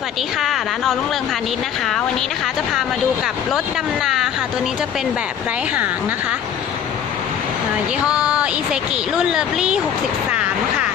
สวัสดีค่ะร้านออรุ่งเรืองพาณิชย์นะคะ วันนี้นะคะจะพามาดูกับรถดำนาค่ะ ตัวนี้จะเป็นแบบไร้หางนะคะยี่ห้ออีเซกิรุ่นเลิฟลี่ 63 ค่ะ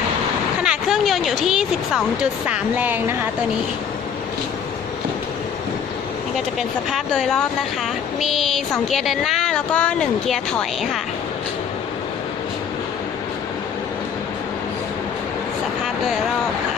ขนาดเครื่องยนต์อยู่ที่ 12.3 แรงนะคะ ตัวนี้ นี่ก็จะเป็นสภาพโดยรอบนะคะ มี 2 เกียร์เดินหน้าแล้วก็ 1 เกียร์ถอยค่ะ สภาพโดยรอบค่ะ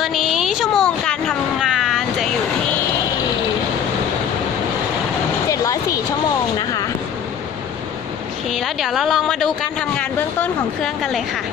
ตัวนี้ชั่วโมงการทำงานจะอยู่ที่ 704 ชั่วโมงนะคะ โอเค แล้วเดี๋ยวเราลองมาดูการทำงานเบื้องต้นของเครื่องกันเลยค่ะ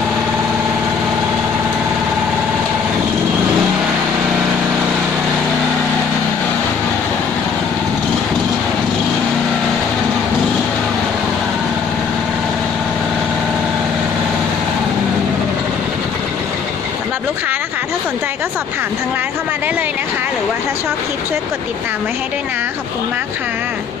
ับลูกค้านะคะ ถ้าสนใจก็สอบถามทางร้านเข้ามาได้เลยนะคะ หรือว่าถ้าชอบคลิปช่วยกดติดตามไว้ให้ด้วยนะ ขอบคุณมากค่ะ